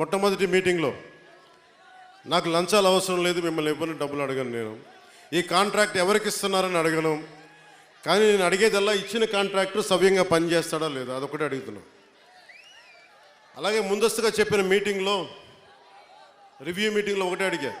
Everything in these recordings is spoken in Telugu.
మొట్టమొదటి మీటింగ్లో నాకు లంచాలు అవసరం లేదు మిమ్మల్ని ఎవరిని డబ్బులు అడగను నేను. ఈ కాంట్రాక్ట్ ఎవరికి ఇస్తున్నారని అడగను. కానీ నేను అడిగేదల్లా ఇచ్చిన కాంట్రాక్టర్ సవ్యంగా పనిచేస్తాడా లేదా అదొకటి అడుగుతున్నాను అలాగే ముందస్తుగా చెప్పిన మీటింగ్లో రివ్యూ మీటింగ్లో ఒకటే అడిగా.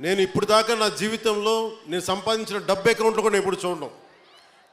నేను ఇప్పుడు దాకా నా జీవితంలో నేను సంపాదించిన డబ్బు అకౌంట్లో కూడా నేను చూడడం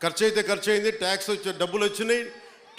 ఖర్చు అయితే ఖర్చు అయింది ట్యాక్స్ వచ్చే డబ్బులు వచ్చినాయి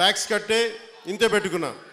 ట్యాక్స్ కట్టే ఇంతే పెట్టుకున్నాను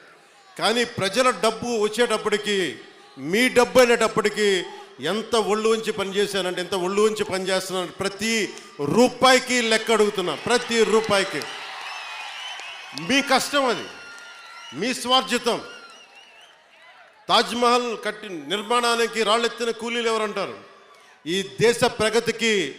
కానీ ప్రజల డబ్బు వచ్చేటప్పటికి మీ డబ్బు అనేటప్పటికి ఎంత ఒళ్ళు ఉంచి పనిచేశానంటే ఎంత ఒళ్ళు ఉంచి పనిచేస్తున్నాను ప్రతి రూపాయికి లెక్క అడుగుతున్నా ప్రతి రూపాయికి. మీ కష్టం అది. మీ స్వార్జితం. తాజ్మహల్ కట్టి నిర్మాణానికి రాళ్ళెత్తిన కూలీలు ఎవరంటారు? ఈ దేశ ప్రగతికి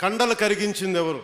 కండలు కరిగించింది ఎవరు?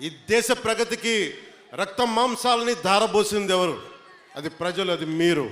ఈ దేశ ప్రగతికి రక్త మాంసాలని ధారబోసింది ఎవరు? అది ప్రజలు అది మీరు.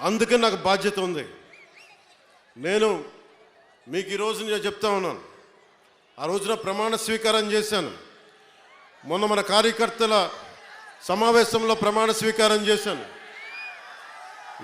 అందుకే నాకు బాధ్యత ఉంది. నేను మీకు ఈరోజు నేను చెప్తా ఉన్నాను. ఆ రోజున ప్రమాణ స్వీకారం చేశాను. మొన్న మన కార్యకర్తల సమావేశంలో ప్రమాణ స్వీకారం చేశాను.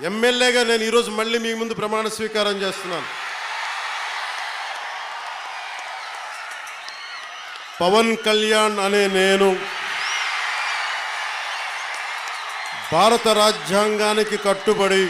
ఎమ్మెల్యేగా నేను ఈరోజు మళ్ళీ మీ ముందు ప్రమాణ స్వీకారం చేస్తున్నాను. పవన్ కళ్యాణ్ అనే నేను భారత రాజ్యాంగానికి కట్టుబడి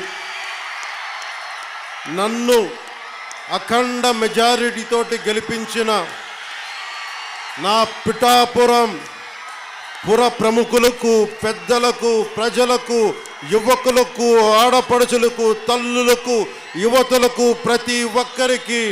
నన్ను అఖండ మెజారిటీతోటి గెలిపించిన నా పిఠాపురం పుర ప్రముఖులకు పెద్దలకు ప్రజలకు యువకులకు ఆడపడుచులకు తల్లులకు యువతులకు ప్రతి ఒక్కరికి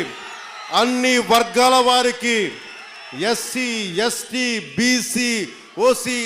అన్ని వర్గాల వారికి ఎస్సీ ఎస్టీ బీసీ ఓసీ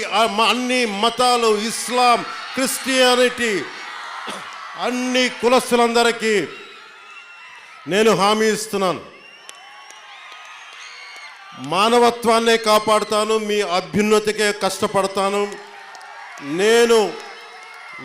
అన్ని మతాలు ఇస్లాం క్రిస్టియానిటీ. అన్ని కులస్తులందరికీ నేను హామీ ఇస్తున్నాను. మానవత్వాన్నే కాపాడుతాను మీ అభ్యున్నతికే కష్టపడతాను. నేను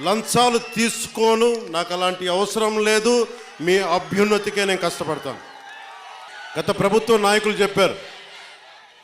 లంచాలు తీసుకోను నాకు అలాంటి అవసరం లేదు మీ అభ్యున్నతికే నేను కష్టపడతాను. గత ప్రభుత్వ నాయకులు చెప్పారు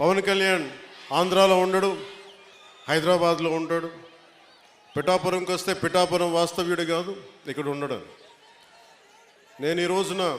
పవన్ కళ్యాణ్ ఆంధ్రాలో ఉండడు హైదరాబాద్లో ఉండడు పిఠాపురంకి వస్తే పిఠాపురం వాస్తవ్యుడు కాదు ఇక్కడ ఉండడం. నేను ఈ రోజున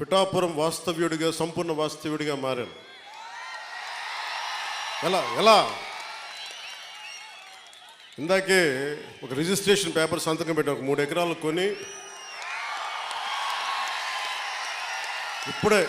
పిఠాపురం వాస్తవ్యుడిగా సంపూర్ణ వాస్తవ్యుడిగా మారాను. ఎలా ఎలా? ఇందాకే ఒక రిజిస్ట్రేషన్ పేపర్ సంతకం పెట్టాను ఒక మూడు ఎకరాలు కొని. ఇప్పుడే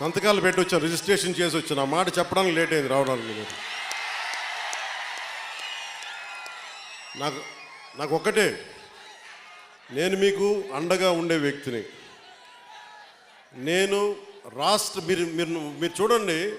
సంతకాలు పెట్టి వచ్చాను రిజిస్ట్రేషన్ చేసి వచ్చాను. ఆ మాట చెప్పడానికి లేట్ అయింది రావడానికి మీరు నాకు నాకు ఒక్కటే నేను మీకు అండగా ఉండే వ్యక్తిని. నేను రాష్ట్ర మీరు మీరు మీరు చూడండి.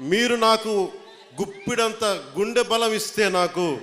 మీరు నాకు గుప్పిడంత గుండె బలం ఇస్తే నాకు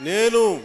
నేను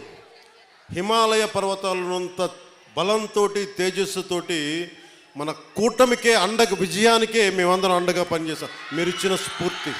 హిమాలయ పర్వతాలనంత బలంతో తేజస్సుతోటి మన కూటమికే అండగా విజయానికే మేమందరం అండగా పనిచేస్తాం. మీరు ఇచ్చిన స్ఫూర్తి.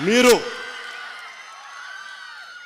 మీరు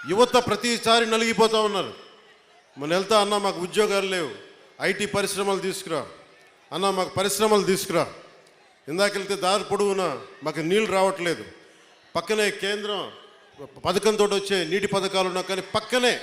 యువత ప్రతిసారి నలిగిపోతూ ఉన్నారు. మన వెళ్తా అన్న మాకు ఉద్యోగాలు లేవు. ఐటీ పరిశ్రమలు తీసుకురా. అన్న మాకు పరిశ్రమలు తీసుకురా. ఇందాక వెళ్తే దారి పొడవునా మాకు నీళ్ళు రావట్లేదు. పక్కనే కేంద్రం పథకంతో వచ్చే నీటి పథకాలు ఉన్నా కానీ పక్కనే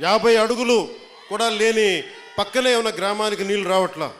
యాభై అడుగులు కూడా లేని పక్కనే ఉన్న గ్రామానికి నీళ్ళు రావట్లా.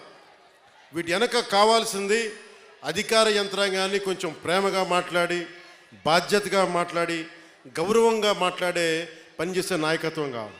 వీటి వెనక కావాల్సింది అధికార యంత్రాంగాన్ని కొంచెం ప్రేమగా మాట్లాడి బాధ్యతగా మాట్లాడి గౌరవంగా మాట్లాడే పనిచేసే నాయకత్వం కావాలి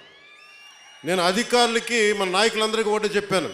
నేను అధికారులకి మన నాయకులందరికీ ఒకటే చెప్పాను.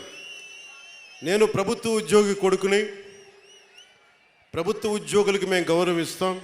నేను ప్రభుత్వ ఉద్యోగి కొడుకుని. ప్రభుత్వ ఉద్యోగులకి మేము గౌరవిస్తాం.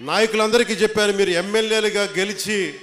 నాయకులందరికీ చెప్పాను మీరు ఎమ్మెల్యేలుగా గెలిచి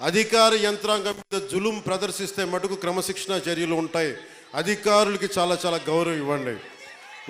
అధికార యంత్రాంగం మీద జులుం ప్రదర్శిస్తే మటుకు క్రమశిక్షణ చర్యలు ఉంటాయి. అధికారులకి చాలా చాలా గౌరవం ఇవ్వండి.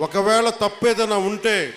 ఒకవేళ తప్పేదైనా ఉంటే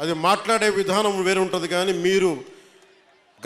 అది మాట్లాడే విధానం వేరే ఉంటుంది కానీ మీరు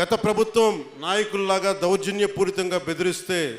గత ప్రభుత్వం నాయకుల్లాగా దౌర్జన్యపూరితంగా బెదిరిస్తే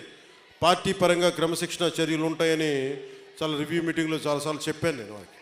పార్టీ పరంగా క్రమశిక్షణ చర్యలు ఉంటాయని చాలా రివ్యూ మీటింగ్లో చాలాసార్లు చెప్పాను నేను వారికి.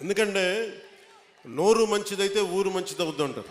ఎందుకంటే నోరు మంచిదైతే ఊరు మంచిది అవుద్ది అంటారు.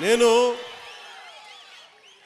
నేను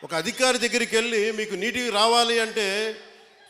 ఒక అధికారి దగ్గరికి వెళ్ళి మీకు నీటికి రావాలి అంటే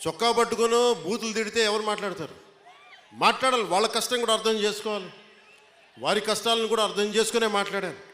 చొక్కా పట్టుకొని బూతులు తిడితే ఎవరు మాట్లాడతారు? మాట్లాడాలి. వాళ్ళ కష్టం కూడా అర్థం చేసుకోవాలి. వారి కష్టాలను కూడా అర్థం చేసుకునే మాట్లాడాను.